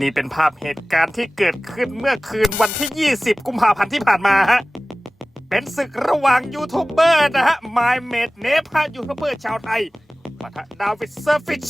นี่เป็นภาพเหตุการณ์ที่เกิดขึ้นเมื่อคืนวันที่ 20 กุมภาพันธ์ที่ผ่านมาฮะ เป็นศึกระหว่างยูทูบเบอร์นะฮะมายเมดเนฟฮะยูทูบเบอร์ชาวไทยปะทะดาวิดเซอร์ฟิช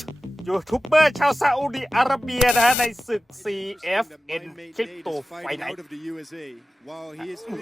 ยูทูบเบอร์ชาวซาอุดิอาระเบียนะฮะในศึก CFN คริปโตไฟไหน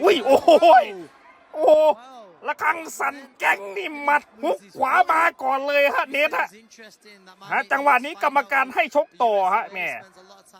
อุ้ย โอ้ย โอ้โหละคังสันแก๊งนี่หมัดหุกขวามาก่อนเลยฮะเนทฮะฮะจังหวะนี้กรรมการให้ชกต่อฮะแม่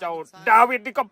เจ้าดาวิดนี่ก็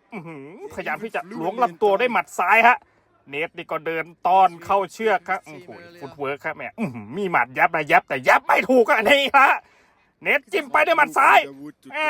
พยายามที่จะหลวงลำตัวได้หมัดซ้ายฮะ เนทนี่ก็เดินต้อนเข้าเชือกครับโอ้โหฟุตเวิร์คครับแม่อื้อหือมีหมัดยับนะยับแต่ยับไม่ถูกอะนี่ฮะเนทจิ้มไปด้วยหมัดซ้ายแม่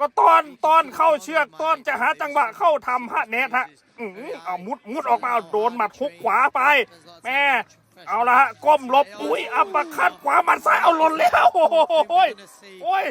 ก็ต้อนต้อนเข้าเชือกต้อนจะหาจังหวะเข้าทำฮะเนทฮะ อื้อหือเอามุดมุดออกมาเอาโดนหมัดหุกขวาไป แม่ เอาละฮะก้มหลบอุ้ยอัปเปอร์คัดขวาหมัดซ้ายเอาหล่นแล้วโอ้โหโอ้ยโอ้ย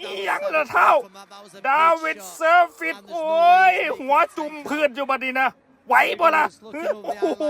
อีหยังละเท่า ดาวิดเซอร์ฟิตโอ้ยหัวจุ่มพื้นอยู่บัดนี้นะ ไหวบ่ล่ะโอ้โห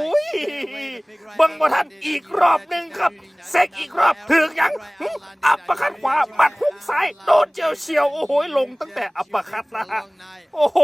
เบิ่งบ่ทันอีกรอบหนึ่งครับ เซ็กอีกรอบถึงยังอัปปอร์คัดขวาหมัดฮุกซ้ายโดนเจียวเฉียวโอ้โหลงตั้งแต่อัปปอร์คัดแล้วฮะโอ้โห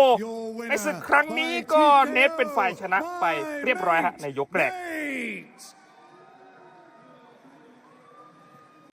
ในศึกครั้งนี้ก็เนทเป็นฝ่ายชนะไปเรียบร้อยฮะในยกแรก